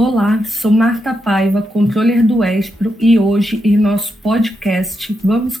Olá, sou Marta Paiva, controller do Espro, e hoje, em nosso podcast, vamos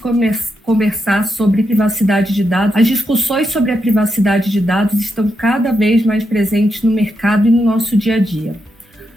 conversar sobre privacidade de dados. As discussões sobre a privacidade de dados estão cada vez mais presentes no mercado e no nosso dia a dia.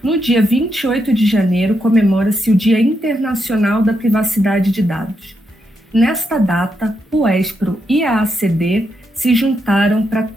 No dia 28 de janeiro, comemora-se o Dia Internacional da Privacidade de Dados. Nesta data, o Espro e a ACD se juntaram para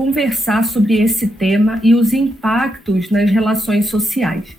conversar sobre esse tema e os impactos nas relações sociais.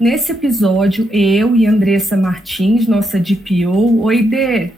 Nesse episódio, eu e Andressa Martins, nossa DPO. Oi, Dê!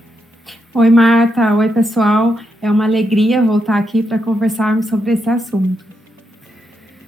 Oi, Marta. Oi, pessoal. É uma alegria voltar aqui para conversarmos sobre esse assunto.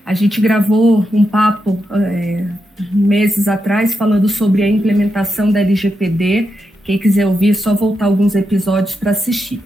A gente gravou um papo é, meses atrás falando sobre a implementação da LGPD. Quem quiser ouvir, é só voltar alguns episódios para assistir.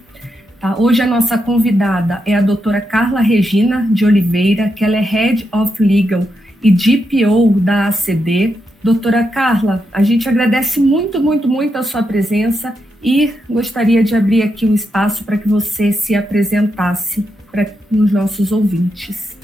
Tá? Hoje a nossa convidada é a doutora Carla Regina de Oliveira, que ela é Head of Legal e DPO da ACD. Doutora Carla, a gente agradece muito, muito, muito a sua presença e gostaria de abrir aqui um espaço para que você se apresentasse para os nossos ouvintes.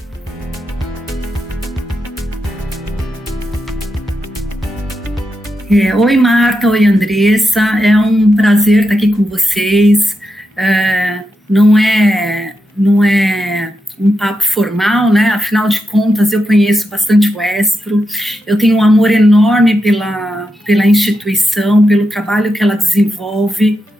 É, oi, Marta. Oi, Andressa. É um prazer estar aqui com vocês. É, não é não é um papo formal, né? Afinal de contas, eu conheço bastante o Espro, eu tenho um amor enorme pela, pela instituição, pelo trabalho que ela desenvolve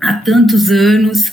há tantos anos.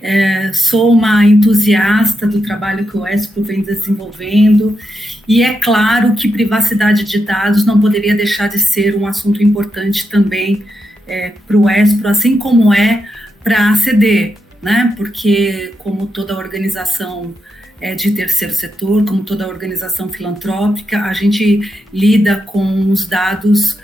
É, sou uma entusiasta do trabalho que o Espro vem desenvolvendo. E é claro que privacidade de dados não poderia deixar de ser um assunto importante também é, para o Espro, assim como é para aceder, né? Porque como toda organização é, de terceiro setor, como toda organização filantrópica, a gente lida com os dados,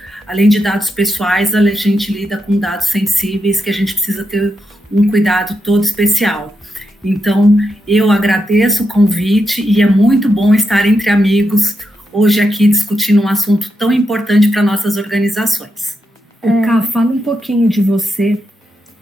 além de dados pessoais, a gente lida com dados sensíveis que a gente precisa ter um cuidado todo especial. Então, eu agradeço o convite e é muito bom estar entre amigos hoje aqui discutindo um assunto tão importante para nossas organizações. O Cá, fala um pouquinho de você,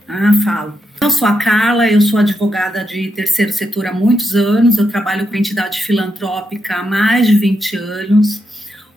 ah, falo. Eu sou a Carla, eu sou advogada de terceiro setor há muitos anos, eu trabalho com entidade filantrópica há mais de 20 anos.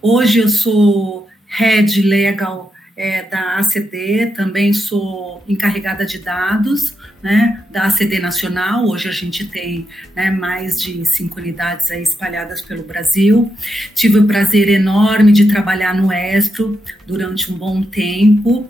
Hoje eu sou head legal é, da ACD, também sou encarregada de dados né, da ACD Nacional. Hoje a gente tem né, mais de cinco unidades aí espalhadas pelo Brasil. Tive o prazer enorme de trabalhar no Espro durante um bom tempo.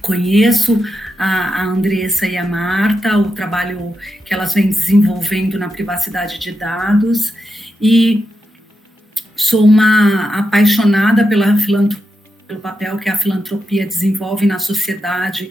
Conheço a, a Andressa e a Marta, o trabalho que elas vêm desenvolvendo na privacidade de dados e sou uma apaixonada pela pelo papel que a filantropia desenvolve na sociedade,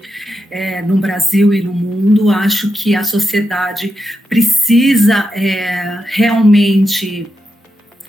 é, no Brasil e no mundo. Acho que a sociedade precisa é, realmente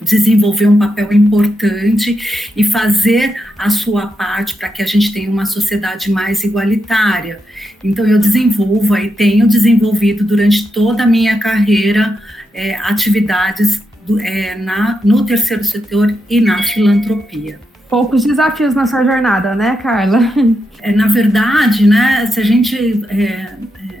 desenvolver um papel importante e fazer a sua parte para que a gente tenha uma sociedade mais igualitária. Então, eu desenvolvo e tenho desenvolvido durante toda a minha carreira é, atividades do, é, na, no terceiro setor e na filantropia. Poucos desafios na sua jornada, né, Carla? É, na verdade, né, se a gente é, é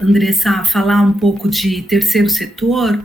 Andressa, falar um pouco de terceiro setor,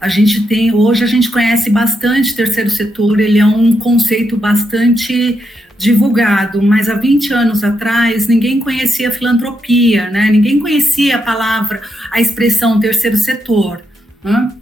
a gente tem, hoje a gente conhece bastante terceiro setor, ele é um conceito bastante divulgado, mas há 20 anos atrás ninguém conhecia filantropia, né? Ninguém conhecia a palavra, a expressão terceiro setor. Né?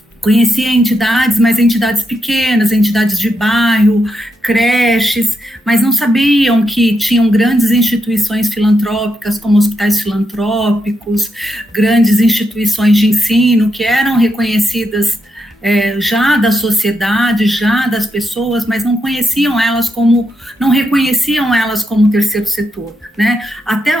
Conhecia entidades, mas entidades pequenas, entidades de bairro, creches, mas não sabiam que tinham grandes instituições filantrópicas, como hospitais filantrópicos, grandes instituições de ensino que eram reconhecidas é, já da sociedade, já das pessoas, mas não conheciam elas como, não reconheciam elas como terceiro setor, né? Até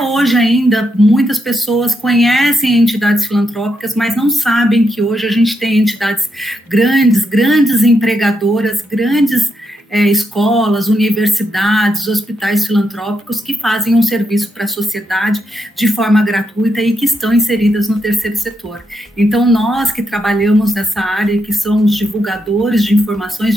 hoje ainda muitas pessoas conhecem entidades filantrópicas, mas não sabem que hoje a gente tem entidades grandes, grandes empregadoras, grandes é, escolas, universidades, hospitais filantrópicos que fazem um serviço para a sociedade de forma gratuita e que estão inseridas no terceiro setor. Então, nós que trabalhamos nessa área, que somos divulgadores de informações,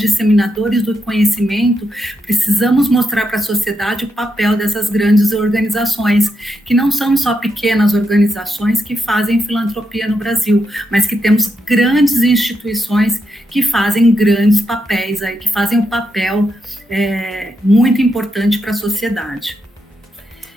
disseminadores do conhecimento, precisamos mostrar para a sociedade o papel dessas grandes organizações, que não são só pequenas organizações que fazem filantropia no Brasil, mas que temos grandes instituições que fazem grandes papéis aí, que fazem o um papel é, muito importante para a sociedade.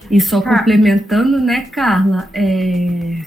E só complementando, né, Carla, é,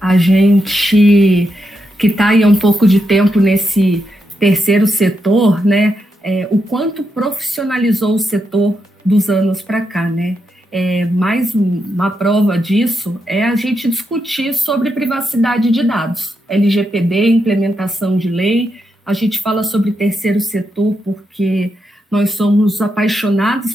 a gente que está aí há um pouco de tempo nesse terceiro setor, né, é, o quanto profissionalizou o setor dos anos para cá, né? É, mais uma prova disso é a gente discutir sobre privacidade de dados, LGPD, implementação de lei. A gente fala sobre terceiro setor porque nós somos apaixonados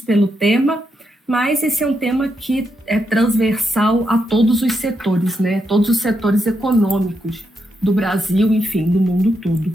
pelo tema, mas esse é um tema que é transversal a todos os setores, né? Todos os setores econômicos do Brasil, enfim, do mundo todo.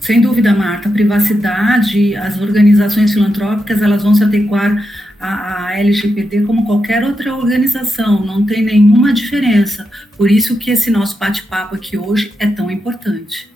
Sem dúvida, Marta, a privacidade, as organizações filantrópicas, elas vão se adequar à, à LGPD como qualquer outra organização, não tem nenhuma diferença. Por isso que esse nosso bate-papo aqui hoje é tão importante.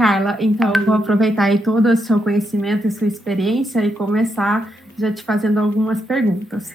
Carla, então eu vou aproveitar aí todo o seu conhecimento e sua experiência e começar já te fazendo algumas perguntas.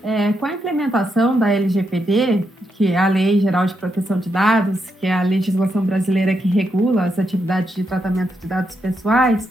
É, com a implementação da LGPD, que é a Lei Geral de Proteção de Dados, que é a legislação brasileira que regula as atividades de tratamento de dados pessoais,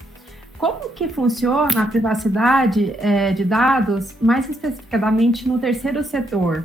como que funciona a privacidade é, de dados, mais especificadamente no terceiro setor?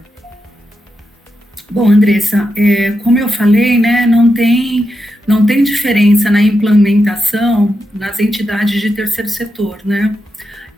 Bom, Andressa, é, como eu falei, né, não tem não tem diferença na implementação nas entidades de terceiro setor, né?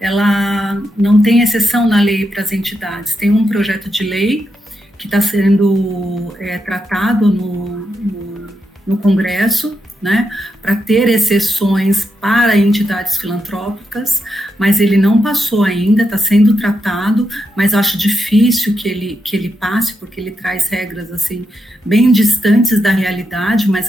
Ela não tem exceção na lei para as entidades. Tem um projeto de lei que está sendo é, tratado no, no, no Congresso, né, para ter exceções para entidades filantrópicas, mas ele não passou ainda, está sendo tratado, mas acho difícil que ele, que ele passe, porque ele traz regras assim bem distantes da realidade, mas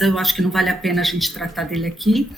eu acho que não vale a pena a gente tratar dele aqui.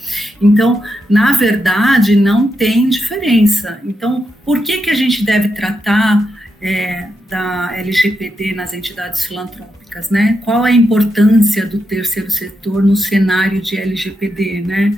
Então, na verdade, não tem diferença. Então, por que, que a gente deve tratar é, da LGPD nas entidades filantrópicas, né? Qual a importância do terceiro setor no cenário de LGPD, né?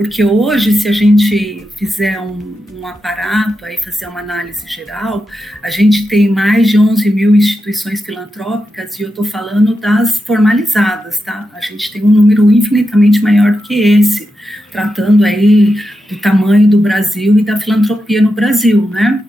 Porque hoje, se a gente fizer um, um, aparato, aí fazer uma análise geral, a gente tem mais de 11 mil instituições filantrópicas e eu estou falando das formalizadas, tá? A gente tem um número infinitamente maior do que esse, tratando aí do tamanho do Brasil e da filantropia no Brasil, né?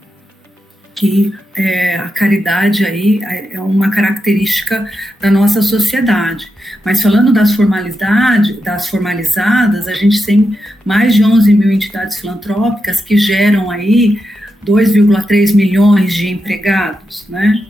Que é, a caridade aí é uma característica da nossa sociedade. Mas falando das formalidades, das formalizadas, a gente tem mais de 11 mil entidades filantrópicas que geram aí 2,3 milhões de empregados, né?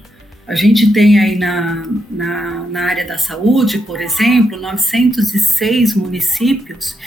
A gente tem aí na, na, na, área da saúde, por exemplo, 906 municípios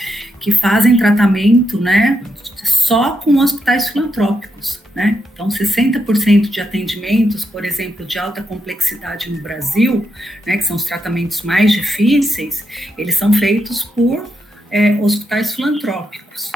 que fazem tratamento, né, só com hospitais filantrópicos. Né? Então, 60% de atendimentos, por exemplo, de alta complexidade no Brasil, né, que são os tratamentos mais difíceis, eles são feitos por é, hospitais filantrópicos.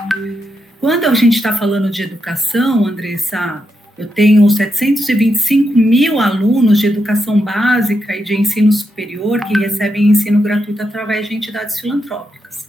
Quando a gente está falando de educação, Andressa, eu tenho 725 mil alunos de educação básica e de ensino superior que recebem ensino gratuito através de entidades filantrópicas.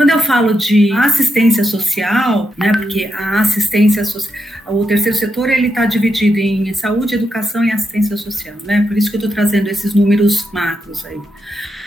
Quando eu falo de assistência social, né, porque a assistência social, o terceiro setor ele está dividido em saúde, educação e assistência social, né? Por isso que eu estou trazendo esses números macros aí.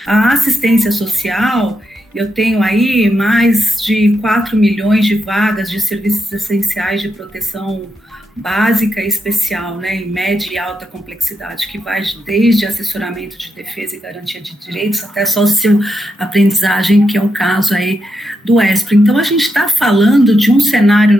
A assistência social, eu tenho aí mais de 4 milhões de vagas de serviços essenciais de proteção básica e especial, né, em média e alta complexidade, que vai desde assessoramento de defesa e garantia de direitos até sócio aprendizagem, que é o caso aí do ESPRO. Então, a gente está falando de um cenário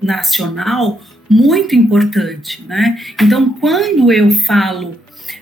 nacional muito importante, né? Então, quando eu falo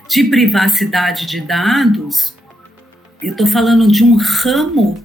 de privacidade de dados, eu estou falando de um ramo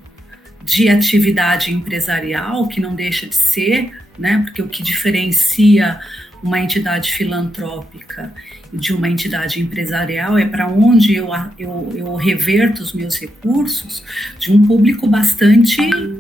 de atividade empresarial que não deixa de ser né? Porque o que diferencia uma entidade filantrópica de uma entidade empresarial, é para onde eu, eu, eu, reverto os meus recursos de um público bastante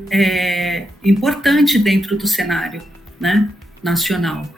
é, importante dentro do cenário né, nacional.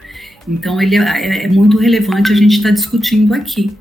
Então, ele é, é muito relevante a gente estar tá discutindo aqui.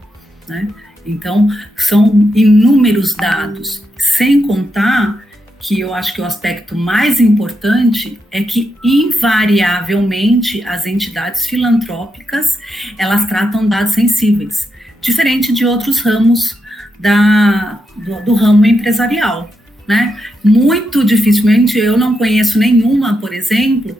Né? Então, são inúmeros dados, sem contar que eu acho que o aspecto mais importante é que invariavelmente as entidades filantrópicas elas tratam dados sensíveis, diferente de outros ramos da, do, do ramo empresarial. Né? Muito dificilmente eu não conheço nenhuma, por exemplo,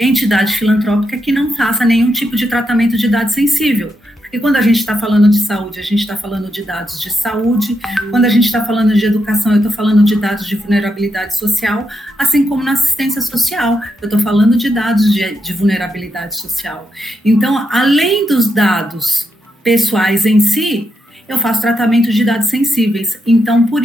entidade filantrópica que não faça nenhum tipo de tratamento de dado sensível. Porque quando a gente está falando de saúde, a gente está falando de dados de saúde, quando a gente está falando de educação, eu estou falando de dados de vulnerabilidade social, assim como na assistência social, eu estou falando de dados de, de vulnerabilidade social. Então, além dos dados pessoais em si, eu faço tratamento de dados sensíveis. Então, por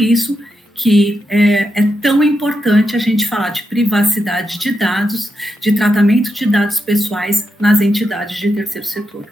isso que é, é, tão importante a gente falar de privacidade de dados, de tratamento de dados pessoais nas entidades de terceiro setor.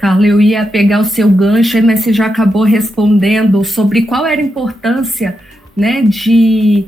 Carla, eu ia pegar o seu gancho, mas você já acabou respondendo sobre qual era a importância né, de,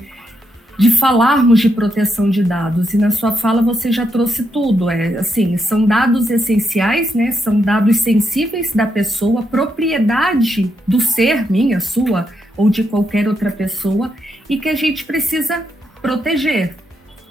de falarmos de proteção de dados. E na sua fala você já trouxe tudo. É assim, são dados essenciais, né? São dados sensíveis da pessoa, propriedade do ser, minha, sua ou de qualquer outra pessoa, e que a gente precisa proteger,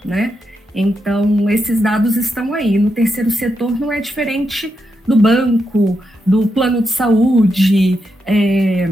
né? Então, esses dados estão aí. No terceiro setor não é diferente do banco, do plano de saúde, é,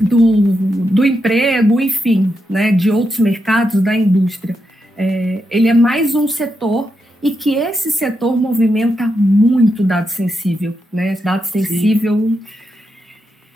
do, do emprego, enfim, né, de outros mercados da indústria. É, ele é mais um setor e que esse setor movimenta muito dado sensível, né? Dado sensível. Sim.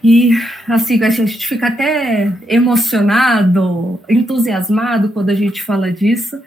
E assim, a gente fica até emocionado, entusiasmado quando a gente fala disso,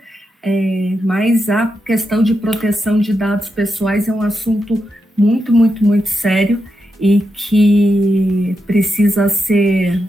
é, mas a questão de proteção de dados pessoais é um assunto muito, muito, muito sério e que precisa ser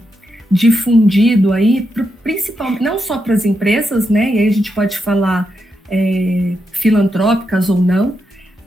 difundido aí, principalmente não só para as empresas, né? E aí a gente pode falar é, filantrópicas ou não,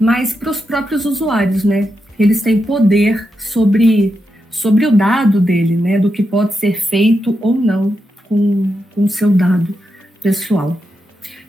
mas para os próprios usuários, né? Eles têm poder sobre, sobre o dado dele, né? Do que pode ser feito ou não com o seu dado pessoal.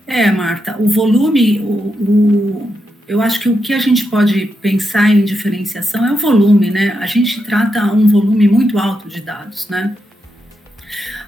É, Marta, o volume, o, o, eu acho que o que a gente pode pensar em diferenciação é o volume, né? A gente trata um volume muito alto de dados, né?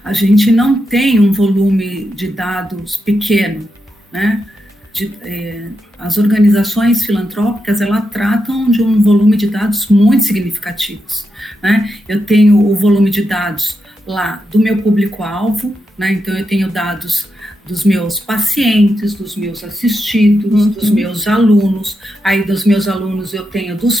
A gente não tem um volume de dados pequeno, né? De, eh, as organizações filantrópicas elas tratam de um volume de dados muito significativos, né? Eu tenho o volume de dados lá do meu público-alvo, né? Então eu tenho dados dos meus pacientes, dos meus assistidos, uhum. dos meus alunos. Aí dos meus alunos eu tenho dos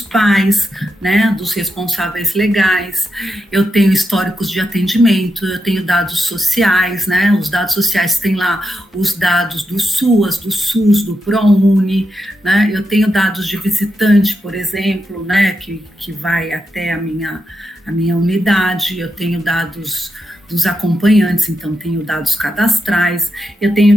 pais, né, dos responsáveis legais. Eu tenho históricos de atendimento, eu tenho dados sociais, né? Os dados sociais têm lá os dados do SUAS, do SUS, do ProUni, né? Eu tenho dados de visitante, por exemplo, né, que que vai até a minha a minha unidade. Eu tenho dados dos acompanhantes, então tenho dados cadastrais, eu tenho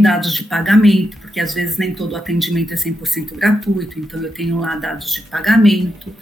dados de pagamento, porque às vezes nem todo atendimento é 100% gratuito, então eu tenho lá dados de pagamento,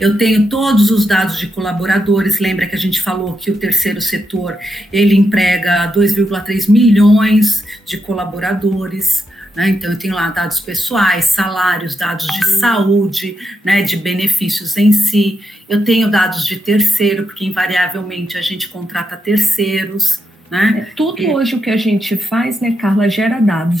eu tenho todos os dados de colaboradores, lembra que a gente falou que o terceiro setor, ele emprega 2,3 milhões de colaboradores, né? Então, eu tenho lá dados pessoais, salários, dados de saúde, né, de benefícios em si. Eu tenho dados de terceiro, porque invariavelmente a gente contrata terceiros. Né? É, tudo e... hoje o que a gente faz, né, Carla, gera dados,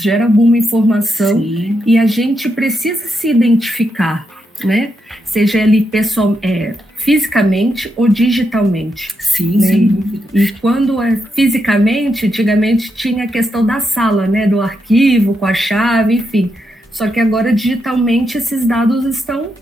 gera alguma informação Sim. e a gente precisa se identificar, né? Seja ele pessoal, é, fisicamente ou digitalmente. Sim, né? sem dúvida. E quando é fisicamente, antigamente tinha a questão da sala, né, do arquivo com a chave, enfim. Só que agora digitalmente esses dados estão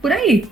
por aí.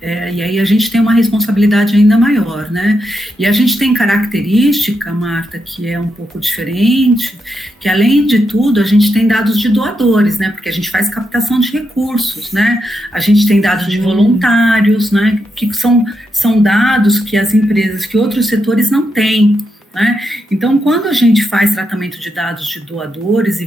É, e aí a gente tem uma responsabilidade ainda maior, né? E a gente tem característica, Marta, que é um pouco diferente, que além de tudo a gente tem dados de doadores, né? Porque a gente faz captação de recursos, né? A gente tem dados de voluntários, né? Que são, são dados que as empresas, que outros setores não têm. Né? Então, quando a gente faz tratamento de dados de doadores e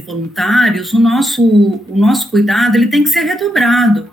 voluntários, o nosso, o nosso cuidado ele tem que ser redobrado,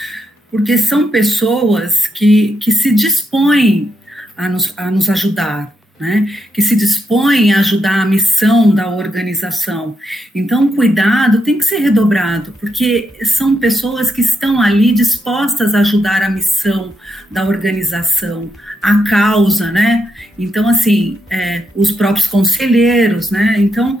porque são pessoas que, que se dispõem a nos, a nos ajudar, né, que se dispõem a ajudar a missão da organização. Então, o cuidado tem que ser redobrado, porque são pessoas que estão ali dispostas a ajudar a missão da organização, a causa, né? Então, assim, é, os próprios conselheiros, né? Então,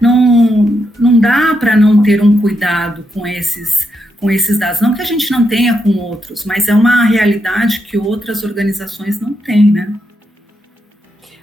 não, não dá para não ter um cuidado com esses com esses dados. Não que a gente não tenha com outros, mas é uma realidade que outras organizações não têm, né?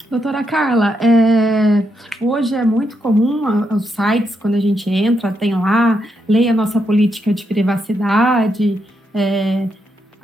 Doutora Carla, é, hoje é muito comum os sites, quando a gente entra, tem lá, leia nossa política de privacidade, é,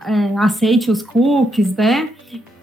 é, aceite os cookies, né?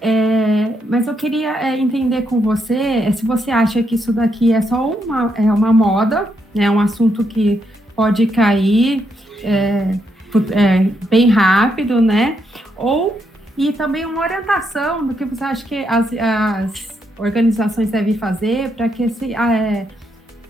É, mas eu queria é, entender com você é, se você acha que isso daqui é só uma, é uma moda, é um assunto que pode cair é, bem rápido, né? Ou e também uma orientação do que você acha que as, as organizações devem fazer para que esse, é,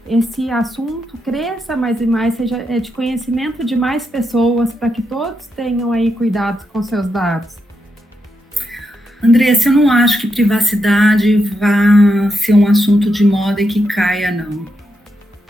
esse assunto cresça mais e mais, seja é, de conhecimento de mais pessoas, para que todos tenham aí cuidado com seus dados? Andressa, eu não acho que privacidade vá ser um assunto de moda e que caia, não.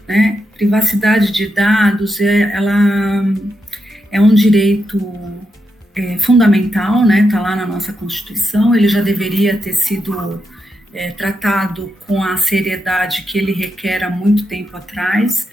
Né? Privacidade de dados, é, ela é um direito é, fundamental, né? Está lá na nossa Constituição. Ele já deveria ter sido é, tratado com a seriedade que ele requer há muito tempo atrás.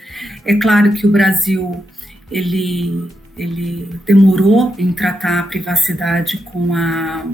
É claro que o Brasil ele, ele demorou em tratar a privacidade com a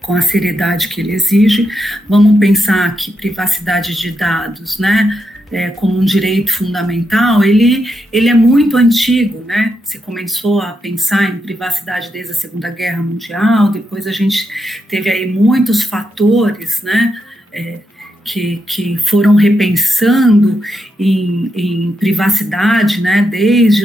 com a seriedade que ele exige. Vamos pensar que privacidade de dados, né? É, como um direito fundamental, ele, ele é muito antigo, né? Se começou a pensar em privacidade desde a Segunda Guerra Mundial, depois a gente teve aí muitos fatores, né? É, que, que foram repensando em, em privacidade, né? Desde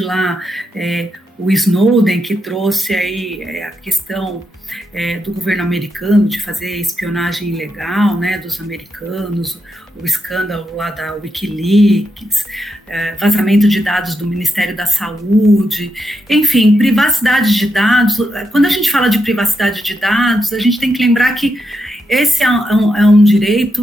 lá é, o Snowden que trouxe aí é, a questão é, do governo americano de fazer espionagem ilegal, né, dos americanos, o, escândalo lá da WikiLeaks, é, vazamento de dados do Ministério da Saúde, enfim, privacidade de dados. Quando a gente fala de privacidade de dados, a gente tem que lembrar que esse é um, é um direito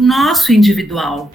nosso individual,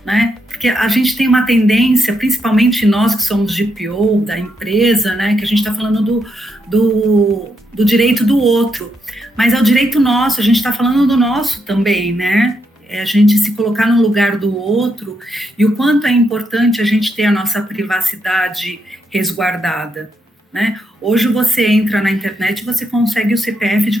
né? Porque a gente tem uma tendência, principalmente nós que somos GPO da empresa, né? Que a gente está falando do, do, do, direito do outro, mas é o direito nosso, a gente está falando do nosso também, né? É a gente se colocar no lugar do outro e o quanto é importante a gente ter a nossa privacidade resguardada. Né? Hoje você entra na internet você consegue o CPF de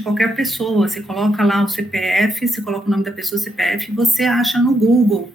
qualquer pessoa. Você coloca lá o CPF, você coloca o nome da pessoa, CPF, você acha no Google.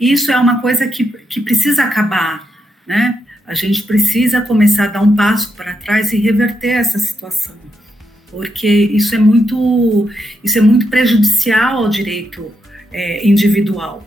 Isso é uma coisa que, que precisa acabar. Né? A gente precisa começar a dar um passo para trás e reverter essa situação, porque isso é muito, isso é muito prejudicial ao direito é, individual.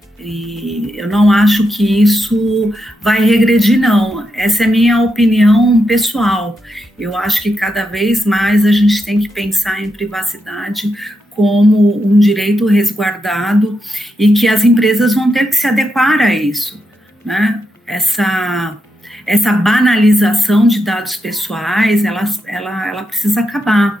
E eu não acho que isso vai regredir, não. Essa é a minha opinião pessoal. Eu acho que cada vez mais a gente tem que pensar em privacidade como um direito resguardado e que as empresas vão ter que se adequar a isso, né? Essa essa banalização de dados pessoais, ela, ela, ela precisa acabar,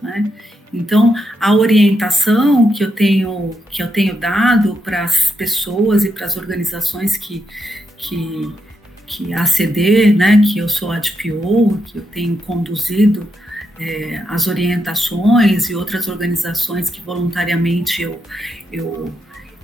né? Então, a orientação que eu tenho, que eu tenho dado para as pessoas e para as organizações que, que, que né, que eu sou a DPO, que eu tenho conduzido é, as orientações e outras organizações que voluntariamente eu, eu,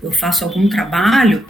eu faço algum trabalho,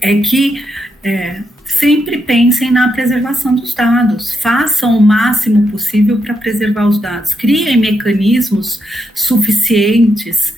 é que é, sempre pensem na preservação dos dados, façam o máximo possível para preservar os dados, criem mecanismos suficientes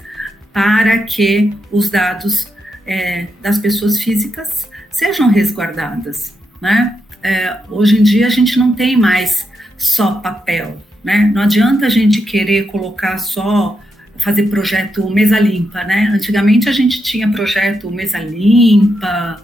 para que os dados é, das pessoas físicas sejam resguardadas. Né? É, hoje em dia a gente não tem mais só papel, né? Não adianta a gente querer colocar só fazer projeto mesa limpa, né? Antigamente a gente tinha projeto mesa limpa,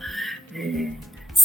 é,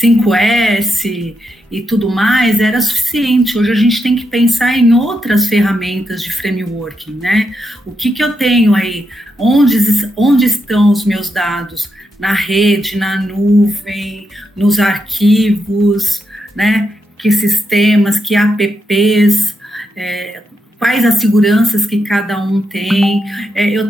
5S, e tudo mais era suficiente. Hoje a gente tem que pensar em outras ferramentas de frameworking, né? O que, que eu tenho aí? Onde, onde estão os meus dados? Na rede, na nuvem, nos arquivos, né? Que sistemas, que apps, é, quais as seguranças que cada um tem. É, eu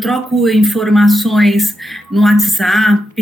troco informações no WhatsApp,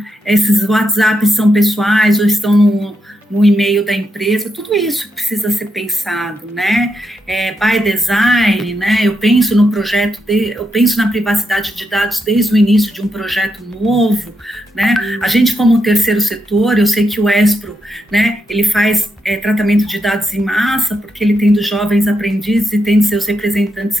esses WhatsApps são pessoais ou estão no, no e-mail da empresa, tudo isso precisa ser pensado, né? É, by design, né? Eu penso no projeto, de, eu penso na privacidade de dados desde o início de um projeto novo, né? A gente como terceiro setor, eu sei que o Espro, né? Ele faz é, tratamento de dados em massa, porque ele tem dos jovens aprendizes e tem seus representantes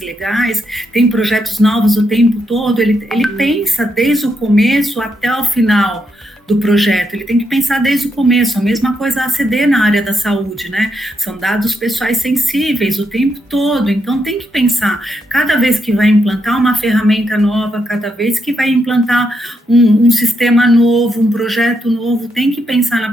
legais, tem projetos novos o tempo todo, ele, ele pensa desde o começo até o final do projeto, ele tem que pensar desde o começo, a mesma coisa a ACD na área da saúde, né? São dados pessoais sensíveis o tempo todo, então tem que pensar, cada vez que vai implantar uma ferramenta nova, cada vez que vai implantar um, um sistema novo, um projeto novo, tem que pensar na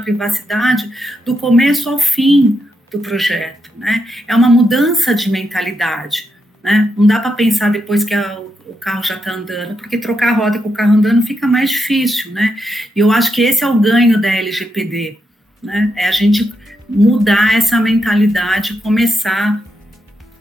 privacidade do começo ao fim do projeto, né? É uma mudança de mentalidade. Né? Não dá para pensar depois que a, o carro já está andando, porque trocar a roda com o carro andando fica mais difícil, né? E eu acho que esse é o ganho da LGPD, né? É a gente mudar essa mentalidade, começar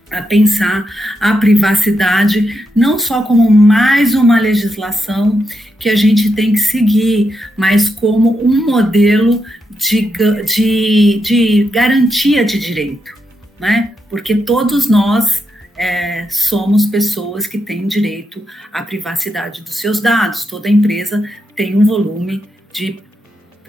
a pensar a privacidade não só como mais uma legislação que a gente tem que seguir, mas como um modelo de, de, de garantia de direito, né? Porque todos nós é, somos pessoas que têm direito à privacidade dos seus dados. Toda empresa tem um volume de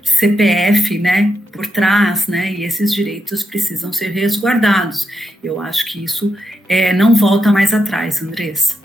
CPF, né, por trás, né, e esses direitos precisam ser resguardados. Eu acho que isso é, não volta mais atrás, Andressa.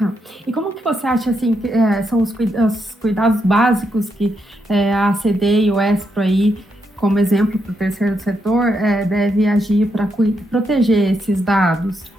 Ah, e como que você acha assim que é, são os, os, cuidados básicos que é, a ACD e o ESPRO aí, como exemplo para o terceiro setor, é, deve agir para proteger esses dados?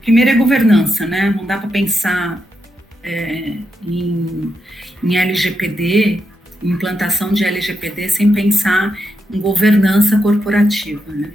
Primeiro é governança, né? Não dá para pensar é, em, em LGPD, implantação de LGPD, sem pensar em governança corporativa, né?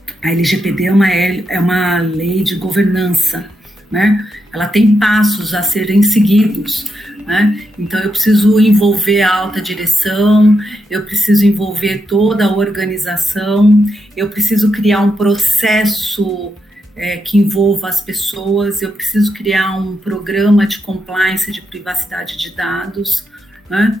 A LGPD é uma, é uma lei de governança, né? Ela tem passos a serem seguidos, né? Então eu preciso envolver a alta direção, eu preciso envolver toda a organização, eu preciso criar um processo é, que envolva as pessoas, eu preciso criar um programa de compliance de privacidade de dados, né?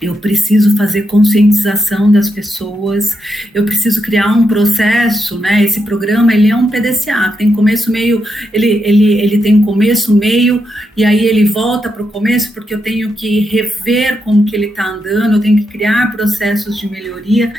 eu preciso fazer conscientização das pessoas, eu preciso criar um processo, né? Esse programa ele é um PDCA, tem começo, meio, ele, ele, ele tem começo, meio, e aí ele volta para o começo, porque eu tenho que rever como que ele está andando, eu tenho que criar processos de melhoria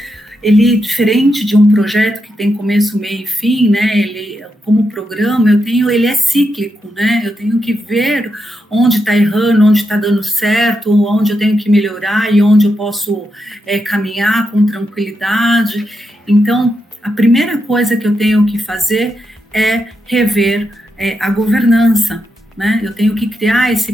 ele diferente de um projeto que tem começo, meio e fim, né? Ele como programa, eu tenho, ele é cíclico, né? Eu tenho que ver onde está errando, onde está dando certo, onde eu tenho que melhorar e onde eu posso é, caminhar com tranquilidade. Então, a primeira coisa que eu tenho que fazer é rever é, a governança, né? Eu tenho que criar esse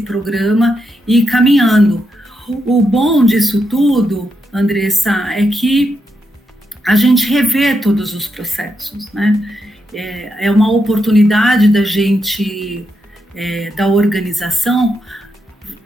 programa e ir caminhando. O bom disso tudo, Andressa, é que a gente rever todos os processos, né? É, é uma oportunidade da gente, é, da organização,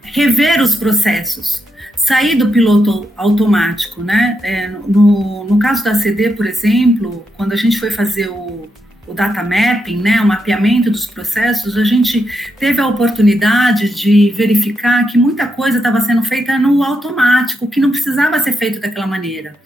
rever os processos, sair do piloto automático, né? É, no, no caso da CD, por exemplo, quando a gente foi fazer o, o data mapping, né, o mapeamento dos processos, a gente teve a oportunidade de verificar que muita coisa estava sendo feita no automático, que não precisava ser feito daquela maneira.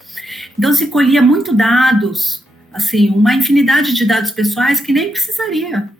Então se colhia muito dados, assim, uma infinidade de dados pessoais que nem precisaria,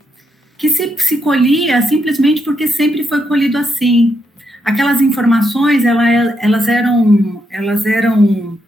que se, se colhia simplesmente porque sempre foi colhido assim. Aquelas informações, ela, elas eram, elas eram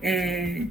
é,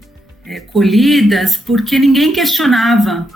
é, colhidas porque ninguém questionava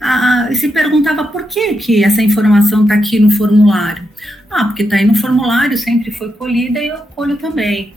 ah, se perguntava por que, que essa informação está aqui no formulário. Ah, porque está aí no formulário, sempre foi colhida e eu colho também.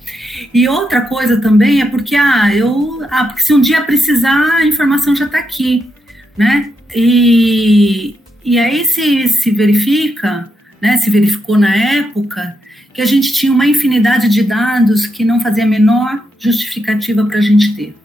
E outra coisa também é porque, ah, eu, ah, porque se um dia precisar, a informação já está aqui, né? E, e aí se, se verifica, né, se verificou na época, que a gente tinha uma infinidade de dados que não fazia a menor justificativa para a gente ter.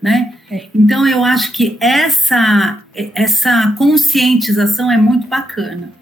né? É. Então eu acho que essa essa conscientização é muito bacana.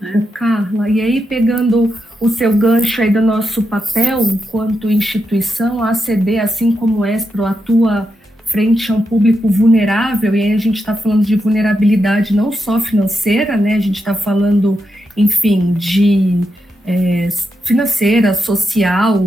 Né? Carla, e aí pegando o seu gancho aí do nosso papel enquanto instituição, a ACD, assim como o ESPRO, atua frente a um público vulnerável, e aí a gente está falando de vulnerabilidade não só financeira, né? A gente está falando, enfim, de é, financeira, social,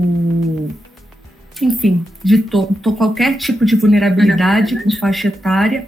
enfim, de to, to, qualquer tipo de vulnerabilidade com faixa etária.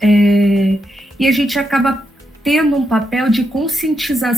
É, e a gente acaba tendo um papel de conscientiza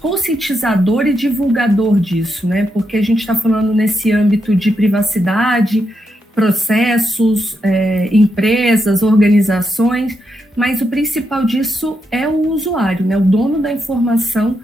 conscientizador e divulgador disso, né? Porque a gente está falando nesse âmbito de privacidade, processos, é, empresas, organizações, mas o principal disso é o usuário, né? O dono da informação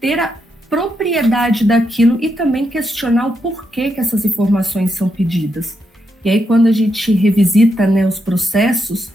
ter a propriedade daquilo e também questionar o porquê que essas informações são pedidas. E aí, quando a gente revisita né, os processos,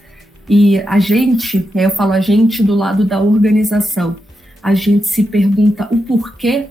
e a gente, eu falo a gente do lado da organização, a gente se pergunta o porquê,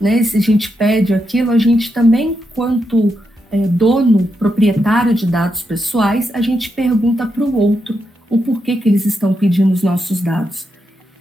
né? Se a gente pede aquilo, a gente também, quanto é, dono, proprietário de dados pessoais, a gente pergunta para o outro o porquê que eles estão pedindo os nossos dados.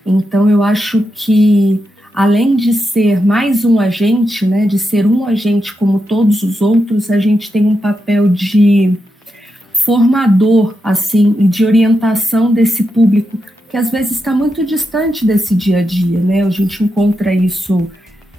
Então, eu acho que além de ser mais um agente, né, de ser um agente como todos os outros, a gente tem um papel de formador, assim, e de orientação desse público que às vezes está muito distante desse dia a dia, né? A gente encontra isso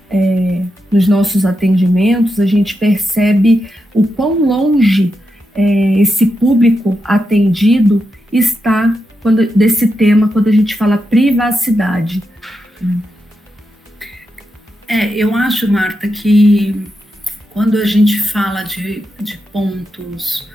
é, nos nossos atendimentos, a gente percebe o quão longe é, esse público atendido está quando, desse tema quando a gente fala privacidade. É, eu acho, Marta, que quando a gente fala de, de pontos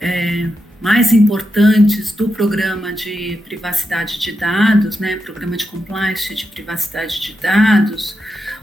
é, mais importantes do programa de privacidade de dados, né, programa de compliance de privacidade de dados,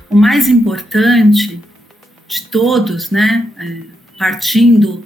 o mais importante de todos, né, é, partindo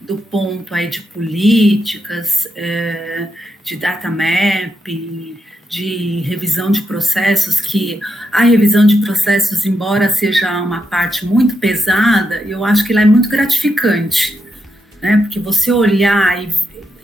do ponto aí de políticas, é, de data mapping, de revisão de processos, que a revisão de processos, embora seja uma parte muito pesada, eu acho que ela é muito gratificante, né? Porque você olhar e,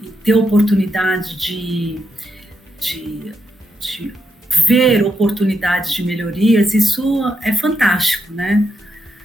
e ter oportunidade de, de, de ver oportunidades de melhorias, isso é fantástico, né?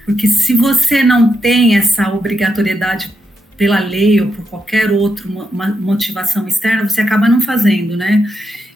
Porque se você não tem essa obrigatoriedade pela lei ou por qualquer outra motivação externa, você acaba não fazendo, né?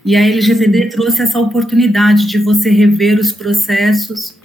E a LGPD trouxe essa oportunidade de você rever os processos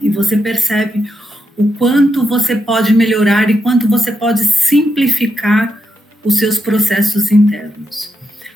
e você percebe o quanto você pode melhorar e quanto você pode simplificar os seus processos internos.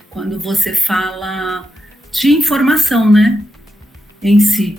Quando você fala de informação, né, em si.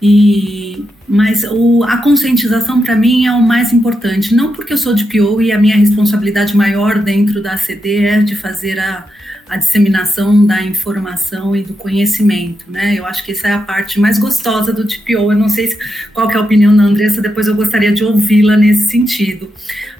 E, mas o, a conscientização para mim é o mais importante, não porque eu sou de PO e a minha responsabilidade maior dentro da ACD é de fazer a, a disseminação da informação e do conhecimento, né? Eu acho que essa é a parte mais gostosa do TPO. Eu não sei se, qual é a opinião da Andressa, depois eu gostaria de ouvi-la nesse sentido.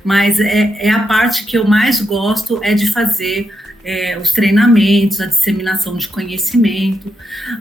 Mas é, é, a parte que eu mais gosto é de fazer é, os treinamentos, a disseminação de conhecimento.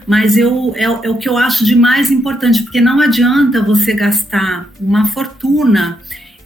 Mas eu é, é o que eu acho de mais importante, porque não adianta você gastar uma fortuna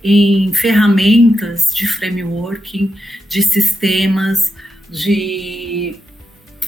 em ferramentas de frameworking, de sistemas, de,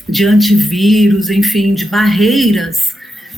de antivírus, enfim, de barreiras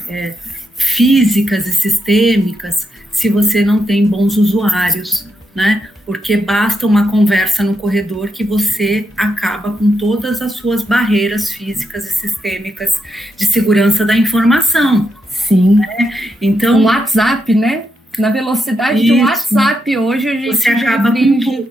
é, físicas e sistêmicas, se você não tem bons usuários, né? Porque basta uma conversa no corredor que você acaba com todas as suas barreiras físicas e sistêmicas de segurança da informação. Sim. Né? Então, o WhatsApp, né? Na velocidade isso, do WhatsApp hoje a gente você acaba com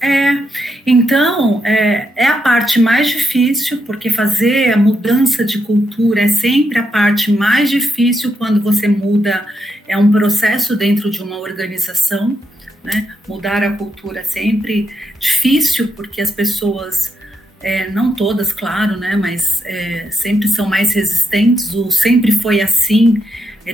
é, então é, é, a parte mais difícil, porque fazer a mudança de cultura é sempre a parte mais difícil quando você muda, é um processo dentro de uma organização, né? Mudar a cultura é sempre difícil, porque as pessoas, é, não todas, claro, né? Mas é, sempre são mais resistentes, ou sempre foi assim, é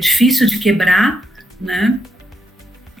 difícil de quebrar, né?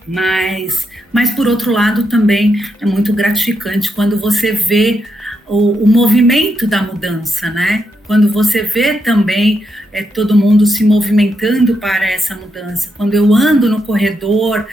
Mas, mas por outro lado também é muito gratificante quando você vê o, o movimento da mudança, né? Quando você vê também é, todo mundo se movimentando para essa mudança. Quando eu ando no corredor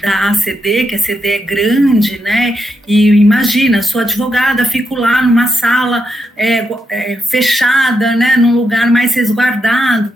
da ACD, que a CD é grande, né? E imagina, sua advogada fica lá numa sala é, é, fechada, né? Num lugar mais resguardado.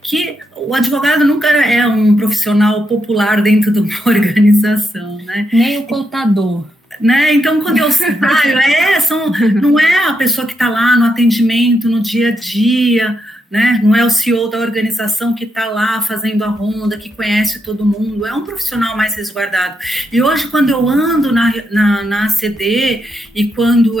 Que o advogado nunca é um profissional popular dentro de uma organização, né? Nem o contador. Né? Então, quando eu saio, é, são, não é a pessoa que está lá no atendimento, no dia a dia, né? Não é o CEO da organização que está lá fazendo a ronda, que conhece todo mundo, é um profissional mais resguardado. E hoje, quando eu ando na, na, na CD e quando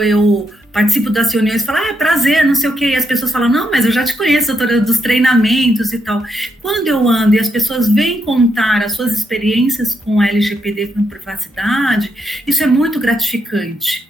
eu participo das reuniões, falo, ah, é prazer, não sei o quê, e as pessoas falam, não, mas eu já te conheço, doutora, dos treinamentos e tal. Quando eu ando e as pessoas vêm contar as suas experiências com a LGPD com privacidade, isso é muito gratificante,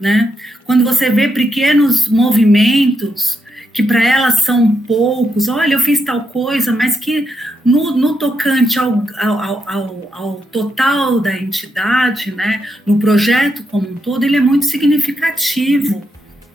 né? Quando você vê pequenos movimentos que para elas são poucos, olha, eu fiz tal coisa, mas que no, no tocante ao, ao, ao, ao, total da entidade, né, no projeto como um todo, ele é muito significativo,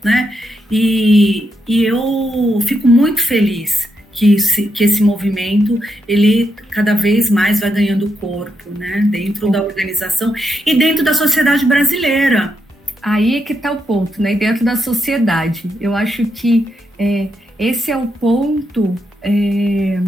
né, e, e eu fico muito feliz que esse, que esse movimento ele cada vez mais vai ganhando corpo, né, dentro da organização e dentro da sociedade brasileira. Aí é que está o ponto, né, dentro da sociedade. Eu acho que é, esse é o ponto, é,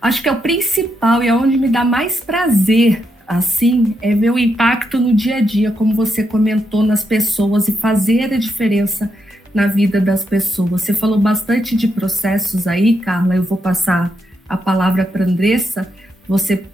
acho que é o principal e é onde me dá mais prazer, assim, é ver o impacto no dia a dia, como você comentou, nas pessoas e fazer a diferença na vida das pessoas. Você falou bastante de processos aí, Carla, eu vou passar a palavra para Andressa, você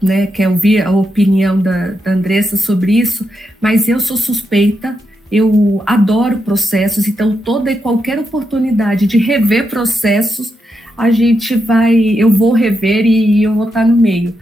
né, quer ouvir a opinião da, da Andressa sobre isso, mas eu sou suspeita, eu adoro processos, então toda e qualquer oportunidade de rever processos, a gente vai, eu vou rever e eu vou estar no meio.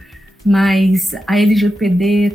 Mas a LGPD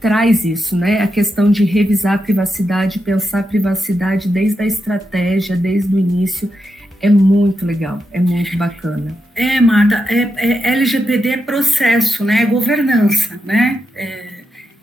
traz isso, né? A questão de revisar a privacidade, pensar a privacidade desde a estratégia, desde o início, é muito legal, é muito bacana. É, Marta, é, é LGPD é processo, né? É governança, né? É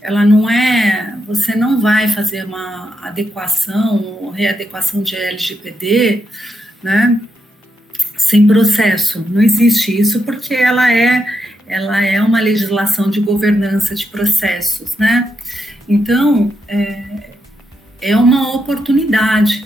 ela não é, você não vai fazer uma adequação ou readequação de LGPD, né, sem processo. Não existe isso porque ela é, ela é uma legislação de governança de processos, né? Então, é, é uma oportunidade,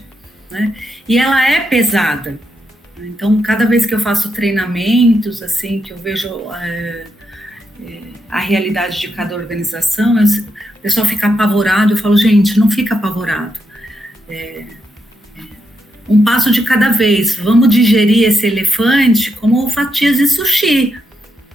né? E ela é pesada. Então, cada vez que eu faço treinamentos, assim, que eu vejo é, é, a realidade de cada organização, o pessoal fica apavorado, eu falo, gente, não fica apavorado. É, um passo de cada vez, vamos digerir esse elefante como fatias de sushi,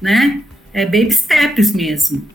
né? É baby steps mesmo.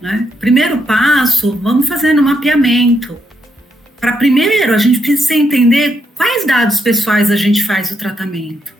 Né? Primeiro passo, vamos fazendo um mapeamento. Para primeiro, a gente precisa entender quais dados pessoais a gente faz o tratamento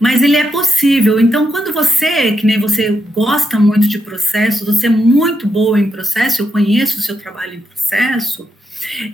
mas ele é possível. Então, quando você, que nem você gosta muito de processo, você é muito boa em processo, eu conheço o seu trabalho em processo,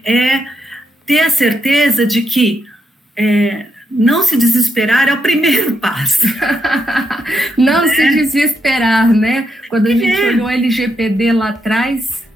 é ter a certeza de que é, não se desesperar é o primeiro passo. não é. se desesperar, né? Quando a gente é. olhou o LGPD lá atrás,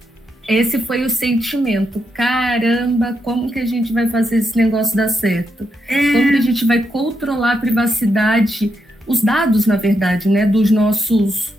esse foi o sentimento. Caramba, como que a gente vai fazer esse negócio dar certo? É. Como que a gente vai controlar a privacidade, os dados, na verdade, né, dos nossos,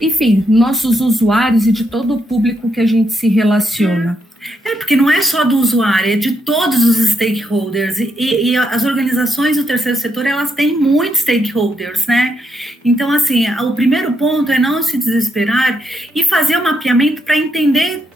enfim, nossos usuários e de todo o público que a gente se relaciona. É, porque não é só do usuário, é de todos os stakeholders. E, e, as organizações do terceiro setor, elas têm muitos stakeholders, né? Então, assim, o primeiro ponto é não se desesperar e fazer o um mapeamento para entender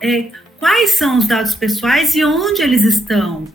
é, quais são os dados pessoais e onde eles estão.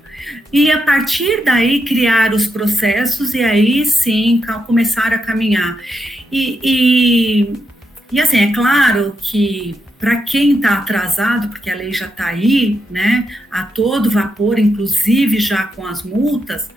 E a partir daí criar os processos e aí sim começar a caminhar. E, e, e assim, é claro que para quem está atrasado, porque a lei já está aí, né, a todo vapor, inclusive já com as multas,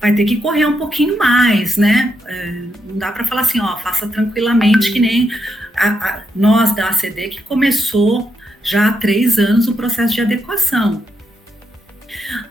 vai ter que correr um pouquinho mais, né? É, não dá para falar assim, ó, faça tranquilamente, que nem a, a, nós da ACD, que começou já há três anos o processo de adequação.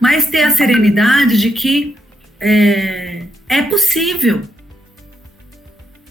Mas ter a serenidade de que é, é possível,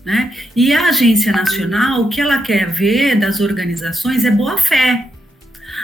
né? E a agência nacional, o que ela quer ver das organizações é boa fé.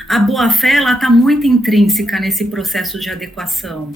A boa fé ela está muito intrínseca nesse processo de adequação,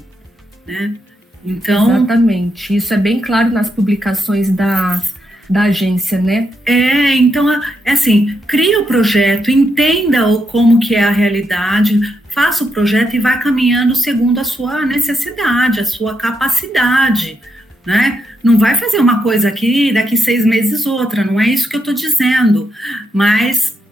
né? Então, exatamente. Isso é bem claro nas publicações da da agência, né? É, então, é assim, cria o projeto, entenda o, como que é a realidade, faça o projeto e vá caminhando segundo a sua necessidade, a sua capacidade, né? Não vai fazer uma coisa aqui daqui seis meses outra, não é isso que eu estou dizendo, mas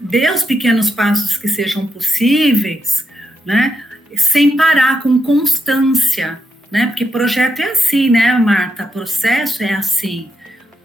dê os pequenos passos que sejam possíveis, né? Sem parar, com constância, né? Porque projeto é assim, né, Marta? Processo é assim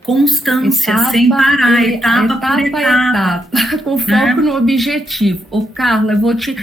constância, etapa, sem parar, etapa, etapa por etapa. etapa com foco né? no objetivo. Ô, Carla, eu vou te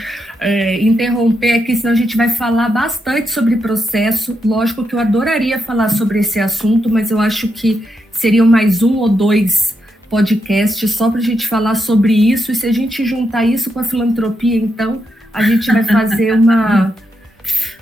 é, interromper aqui, senão a gente vai falar bastante sobre processo. Lógico que eu adoraria falar sobre esse assunto, mas eu acho que seriam mais um ou dois podcasts só para a gente falar sobre isso. E se a gente juntar isso com a filantropia, então a gente vai fazer uma.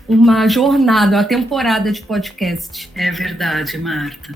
uma jornada, uma temporada de podcast. É verdade, Marta.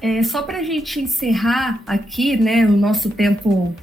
É, só para a gente encerrar aqui, né? O nosso tempo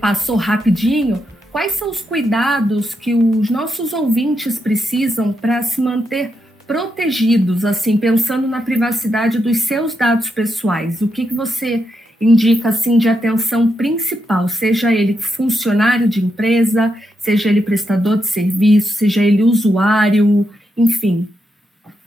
passou rapidinho. Quais são os cuidados que os nossos ouvintes precisam para se manter protegidos, assim, pensando na privacidade dos seus dados pessoais? O que, que você indica assim de atenção principal, seja ele funcionário de empresa, seja ele prestador de serviço, seja ele usuário, enfim,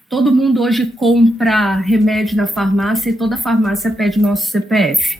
Todo mundo hoje compra remédio na farmácia e toda farmácia pede nosso CPF.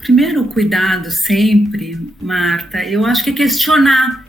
Primeiro cuidado sempre, Marta, eu acho que é questionar,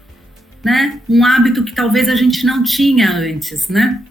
né? Um hábito que talvez a gente não tinha antes, né?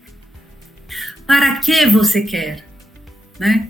Para que você quer, né?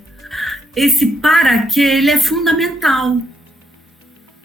Esse para que ele é fundamental.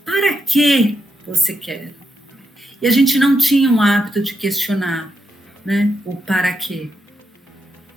Para que você quer? E a gente não tinha um hábito de questionar né? O para quê?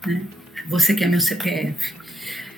Né? Você quer meu CPF.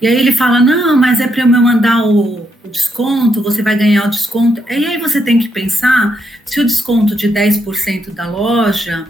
E aí ele fala: não, mas é para eu mandar o, o, desconto, você vai ganhar o desconto. E aí você tem que pensar se o desconto de 10% da loja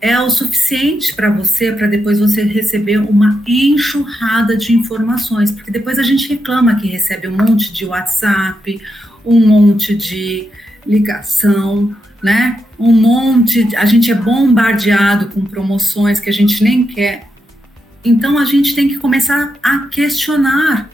é o suficiente para você, para depois você receber uma enxurrada de informações. Porque depois a gente reclama que recebe um monte de WhatsApp, um monte de ligação, né? Um monte, a gente é bombardeado com promoções que a gente nem quer. Então a gente tem que começar a questionar.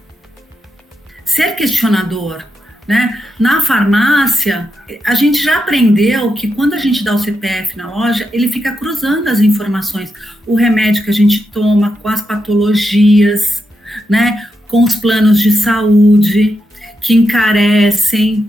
Ser questionador, né? Na farmácia, a gente já aprendeu que quando a gente dá o CPF na loja, ele fica cruzando as informações, o remédio que a gente toma, com as patologias, né? Com os planos de saúde que encarecem,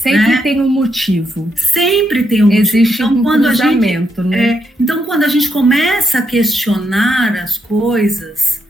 Sempre né? tem um motivo. Sempre tem um motivo. Existe então, um quando cruzamento, gente, né? É, então, quando a gente começa a questionar as coisas,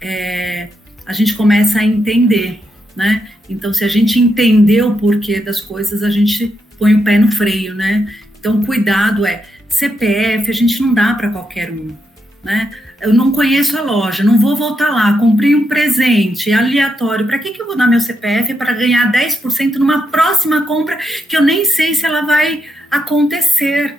é, a gente começa a entender, né? Então, se a gente entender o porquê das coisas, a gente põe o pé no freio, né? Então, cuidado é CPF, a gente não dá para qualquer um, né? eu não conheço a loja, não vou voltar lá, comprei um presente aleatório, para que, que eu vou dar meu CPF para ganhar 10% numa próxima compra que eu nem sei se ela vai acontecer?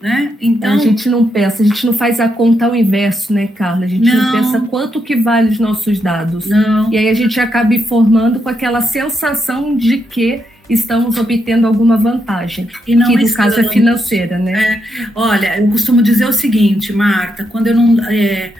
Né? Então, a gente não pensa, a gente não faz a conta ao inverso, né, Carla? A gente não, não pensa quanto que vale os nossos dados. Não. E aí a gente acaba informando com aquela sensação de que estamos obtendo alguma vantagem, e não que no caso é financeira, né? É, olha, eu costumo dizer o seguinte, Marta, quando eu não, é,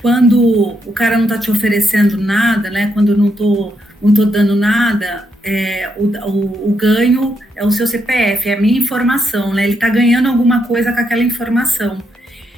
quando o cara não está te oferecendo nada, né? Quando eu não tô, não tô dando nada, é, o, o, o, ganho é o seu CPF, é a minha informação, né? Ele está ganhando alguma coisa com aquela informação.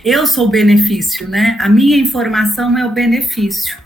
Eu sou o benefício, né? A minha informação é o benefício.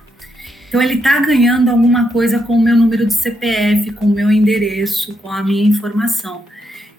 Então ele está ganhando alguma coisa com o meu número de CPF, com o meu endereço, com a minha informação.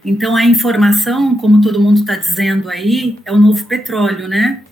Então a informação, como todo mundo está dizendo aí, é o novo petróleo, né?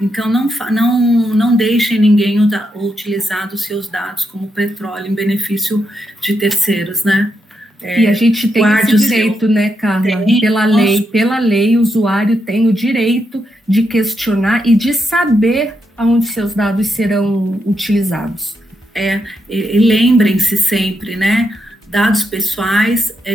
Então não, não, não deixem ninguém utilizar os seus dados como petróleo em benefício de terceiros, né? É, e a gente tem esse direito, seu... né, Carla? Tem, pela lei, pela lei, o usuário tem o direito de questionar e de saber aonde seus dados serão utilizados. É, e, e lembrem-se sempre, né? Dados pessoais é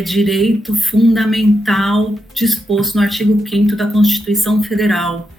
direito fundamental disposto no artigo 5 da Constituição Federal,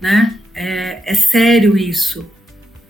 né? É, é sério isso,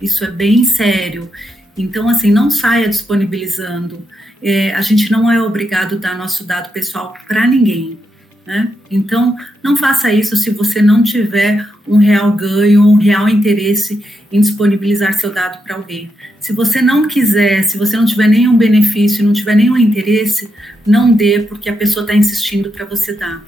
isso é bem sério. Então, assim, não saia disponibilizando. É, a gente não é obrigado a dar nosso dado pessoal para ninguém. Né? Então, não faça isso se você não tiver um real ganho, um real interesse em disponibilizar seu dado para alguém. Se você não quiser, se você não tiver nenhum benefício, não tiver nenhum interesse, não dê, porque a pessoa está insistindo para você dar.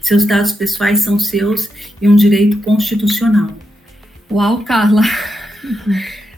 Seus dados pessoais são seus e um direito constitucional. Uau, Carla!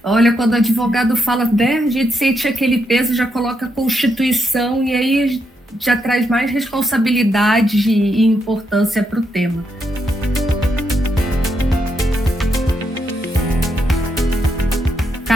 Olha, quando o advogado fala, né, a gente sente aquele peso, já coloca a Constituição e aí já traz mais responsabilidade e importância para o tema.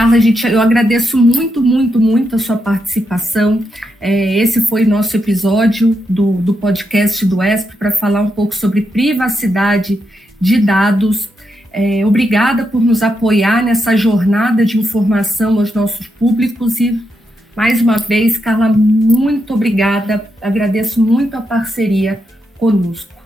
Carla, gente, eu agradeço muito, muito, muito a sua participação. É, esse foi nosso episódio do, do podcast do ESP para falar um pouco sobre privacidade de dados. É, obrigada por nos apoiar nessa jornada de informação aos nossos públicos e mais uma vez, Carla, muito obrigada. Agradeço muito a parceria conosco.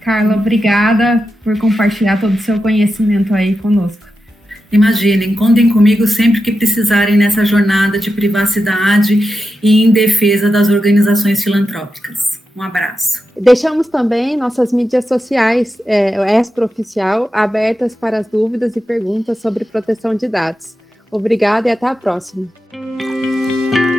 Carla, obrigada por compartilhar todo o seu conhecimento aí conosco. Imaginem, contem comigo sempre que precisarem nessa jornada de privacidade e em defesa das organizações filantrópicas. Um abraço. Deixamos também nossas mídias sociais, é, o Extra Oficial, abertas para as dúvidas e perguntas sobre proteção de dados. Obrigada e até a próxima.